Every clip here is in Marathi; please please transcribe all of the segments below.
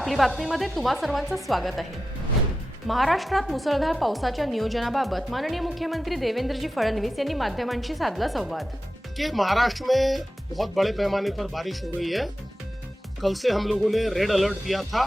आपली बातमीमध्ये तुम्हा सर्वांचं स्वागत आहे. महाराष्ट्रात मुसळधार पावसाच्या नियोजनाबाबत माननीय मुख्यमंत्री देवेंद्रजी फडणवीस यांनी माध्यमांशी साधला संवाद. कि महाराष्ट्र में बहुत बड़े पैमाने पर बारिश हो रही है। कल से हम लोगों ने रेड अलर्ट दिया था।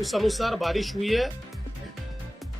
उस अनुसार बारिश हुई है।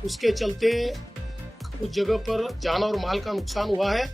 उसके चलते कुछ जगह पर जान और माल का नुकसान हुआ है।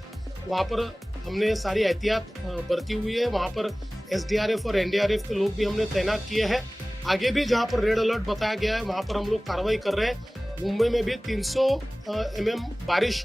वहाँ पर हमने सारी एहतियात बरती हुई है। वहाँ पर एस और एनडीआरएफ के लोग भी हमने तैनात किए हैं। आगे भी जहाँ पर रेड अलर्ट बताया गया है वहाँ पर हम लोग कार्रवाई कर रहे हैं। मुंबई में भी 300 एमएम बारिश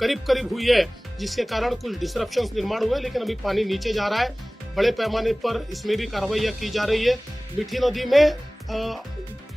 करीब करीब हुई है जिसके कारण कुछ डिस्ट्रप्शन निर्माण हुए लेकिन अभी पानी नीचे जा रहा है। बड़े पैमाने पर इसमें भी कार्रवाई की जा रही है। मीठी नदी में अ,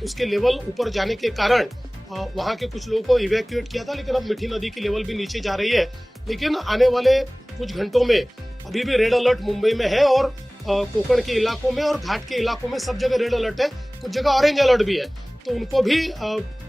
उसके लेवल ऊपर जाने के कारण वहाँ के कुछ लोगों को इवैक्यूएट किया था लेकिन अब मीठी नदी की लेवल भी नीचे जा रही है। लेकिन आने वाले कुछ घंटों में अभी भी रेड अलर्ट मुंबई में है और कोकण के इलाकों में और घाट के इलाकों में सब जगह रेड अलर्ट है। कुछ जगह ऑरेंज अलर्ट भी है। तो उनको भी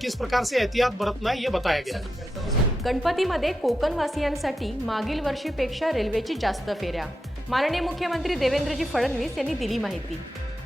किस प्रकार से एहतियात बरतना है ये बताया गया। है गणपतीमध्ये कोकणवासियांसाठी मागील वर्षीपेक्षा रेल्वेची जास्त फेऱ्या। माननीय मुख्यमंत्री देवेंद्रजी फडणवीस यांनी दिली माहिती.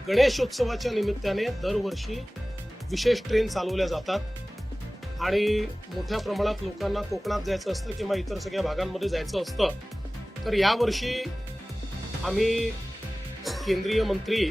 गणेशोत्सवाच्या निमित्ताने दरवर्षी विशेष ट्रेन चालवल्या जातात आणि मोठ्या प्रमाणात लोकांना कोकणात जायचं असतं किंवा इतर सगळ्या भागांमध्ये जायचं असतं तर यावर्षी आम्ही केंद्रीय मंत्री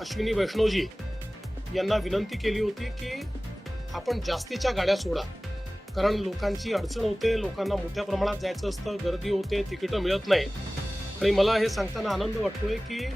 अश्विनी वैष्णवजी यांना विनंती केली होती की आपण जास्तीच्या गाड्या सोडा. कारण लोकांची अडचण होते लोकांना मोठ्या प्रमाणात जायचं असतं गर्दी होते तिकीटं मिळत नाही. आणि मला हे सांगताना आनंद वाटतोय की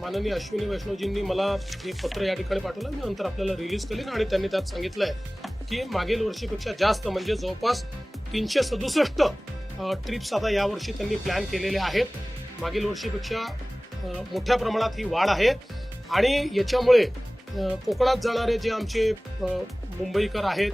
माननीय अश्विनी वैष्णवजींनी मला हे पत्र या ठिकाणी पाठवलं. मी नंतर आपल्याला रिलीज करेन आणि त्यांनी त्यात सांगितलं आहे की मागील वर्षीपेक्षा जास्त म्हणजे जवळपास तीनशे सदुसष्ट ट्रिप्स आता यावर्षी त्यांनी प्लॅन केलेले आहेत. मागील वर्षीपेक्षा मोठ्या प्रमाणात ही वाढ आहे. आणि याच्यामुळे कोकणात जाणारे जे आमचे मुंबईकर आहेत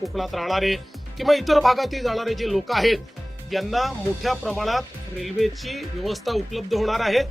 कोकणात राहणारे किंवा इतर भागातील जाणारे जे लोक आहेत यांना मोठ्या प्रमाणात रेल्वेची व्यवस्था उपलब्ध होणार आहे.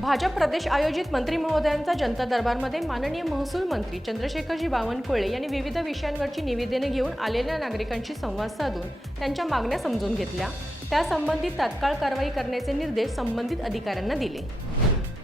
भाजप प्रदेश आयोजित मंत्री महोदयांचा जनता दरबारमध्ये माननीय महसूल मंत्री चंद्रशेखरजी बावनकुळे यांनी विविध विषयांवरची निवेदने घेऊन आलेल्या नागरिकांशी संवाद साधून त्यांच्या मागण्या समजून घेतल्या. त्यासंबंधित तात्काळ कारवाई करण्याचे निर्देश संबंधित अधिकाऱ्यांना दिले.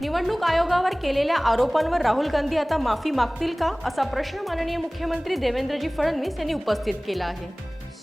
निवडणूक आयोगावर केलेल्या आरोपांवर राहुल गांधी आता माफी मागतील का? असा प्रश्न माननीय मुख्यमंत्री देवेंद्रजी फडणवीस यांनी उपस्थित केला आहे.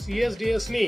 सीएसडीएसनी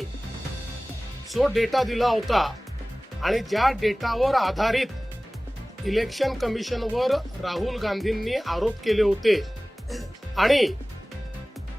जो डेटा दिला होता आणि ज्या डेटावर आधारित इलेक्शन कमिशनवर राहुल गांधींनी आरोप केले होते. आणि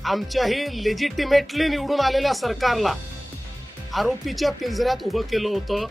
आमच्याही लेजिटिमेटली निवडून आलेल्या सरकारला आरोपीच्या पिंजऱ्यात उभं केलं होतं.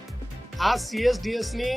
आज सी एस डी एसनी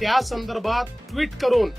त्या संदर्भात ट्विट करून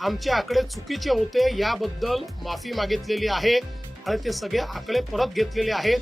आमचे आकडे चुकीचे होते याबद्दल माफी मागितलेली आहे आणि ते सगळे आकडे परत घेतलेले आहेत.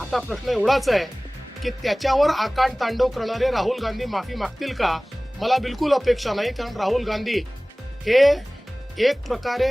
आता प्रश्न एवढाच आहे की त्याच्यावर आकांड तांडव करणारे राहुल गांधी माफी मागतील का? मला बिलकुल अपेक्षा नाही कारण राहुल गांधी हे एक प्रकारे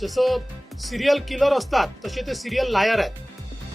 जसं सिरियल किलर असतात तसे ते सिरियल लायर आहेत.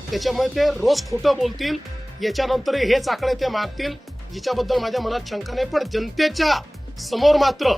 त्याच्यामुळे ते रोज खोटं बोलतील याच्यानंतर हेच आकडे ते मागतील जिच्याबद्दल माझ्या मनात शंका नाही पण जनतेच्या समोर मात्र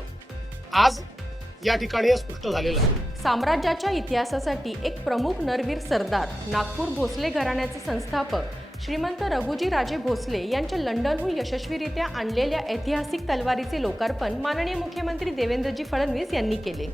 आज या ठिकाणी हे स्पष्ट झालेलं आहे. साम्राज्याच्या इतिहासासाठी एक प्रमुख नरवीर सरदार नागपूर भोसले घराण्याचे संस्थापक श्रीमंत रघुजी राजे भोसले यांच्या लंडनहून यशस्वीरित्या आणलेल्या ऐतिहासिक तलवारीचे लोकार्पण माननीय मुख्यमंत्री देवेंद्रजी फडणवीस यांनी केले.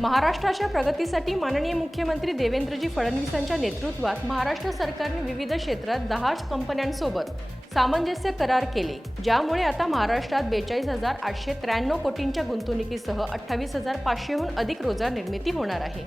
महाराष्ट्राच्या प्रगतीसाठी माननीय मुख्यमंत्री देवेंद्रजी फडणवीसांच्या नेतृत्वात महाराष्ट्र सरकारने विविध क्षेत्रात दहा कंपन्यांसोबत सामंजस्य करार केले ज्यामुळे आता महाराष्ट्रात बेचाळीस हजार आठशे त्र्याण्णव कोटींच्या गुंतवणुकीसह अठ्ठावीस हजार पाचशेहून अधिक रोजगार निर्मिती होणार आहे.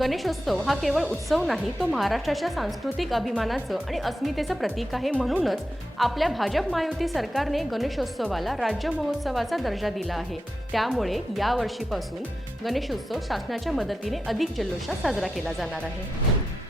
गणेशोत्सव हा केवळ उत्सव नाही तो महाराष्ट्राच्या सांस्कृतिक अभिमानाचं आणि अस्मितेचं प्रतीक आहे म्हणूनच आपल्या भाजप महायुती सरकारने गणेशोत्सवाला राज्य महोत्सवाचा दर्जा दिला आहे. त्यामुळे यावर्षीपासून गणेशोत्सव शासनाच्या मदतीने अधिक जल्लोषात साजरा केला जाणार आहे.